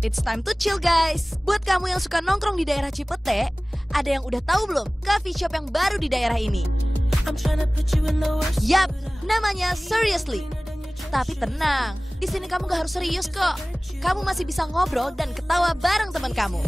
It's time to chill guys. Buat kamu yang suka nongkrong di daerah Cipete, ada yang udah tahu belum coffee shop yang baru di daerah ini? Yap, namanya Seriously. Tapi tenang, di sini kamu gak harus serius kok. Kamu masih bisa ngobrol dan ketawa bareng teman kamu.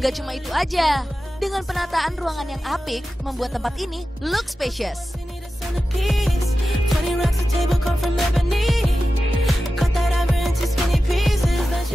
Gak cuma itu aja, dengan penataan ruangan yang apik, membuat tempat ini look spacious.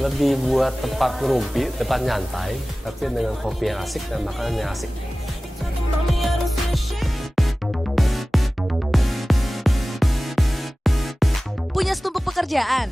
Lebih buat tempat ngerumpi, tempat nyantai, tapi dengan kopi yang asik dan makanan yang asik. Punya setumpuk pekerjaan?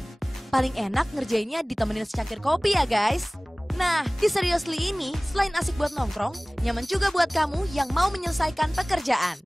Paling enak ngerjainnya ditemenin secangkir kopi ya guys. Nah, di Seriously ini, selain asik buat nongkrong, nyaman juga buat kamu yang mau menyelesaikan pekerjaan.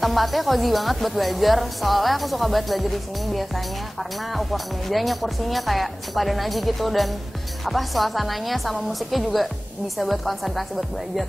Tempatnya cozy banget buat belajar, soalnya aku suka banget belajar di sini biasanya karena ukuran mejanya, kursinya kayak sepadan aja gitu dan apa suasananya sama musiknya juga bisa buat konsentrasi buat belajar.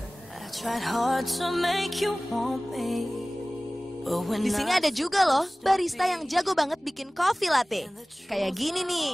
Di sini ada juga loh barista yang jago banget bikin coffee latte. Kayak gini nih.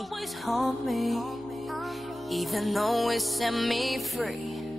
Even though it set me free.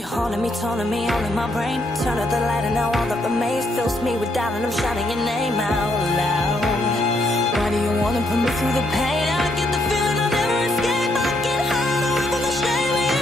You're haunting me, taunting me, all in my brain. Turn up the light and now all that remains fills me with doubt and I'm shouting your name out loud. Why do you wanna put me through the pain? I get the feeling I'll never escape. I get high away from the shame of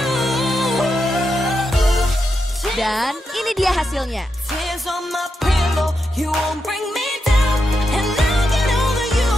you. Dan ini dia hasilnya. Tears on my pillow, you won't bring me down, and I'll get over you.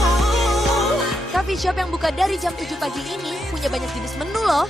Coffee shop yang buka dari jam 7 pagi ini punya banyak jenis menu loh.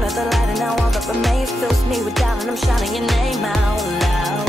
Turn up the light, and now all that remains fills me with doubt, and I'm shouting your name out loud.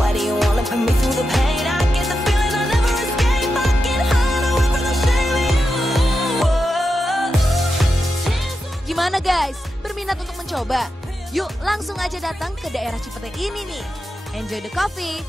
Why do you wanna put me through the pain? I get of. Gimana guys? Berminat untuk mencoba? Yuk langsung aja datang ke daerah Cipete ini nih. Enjoy the coffee.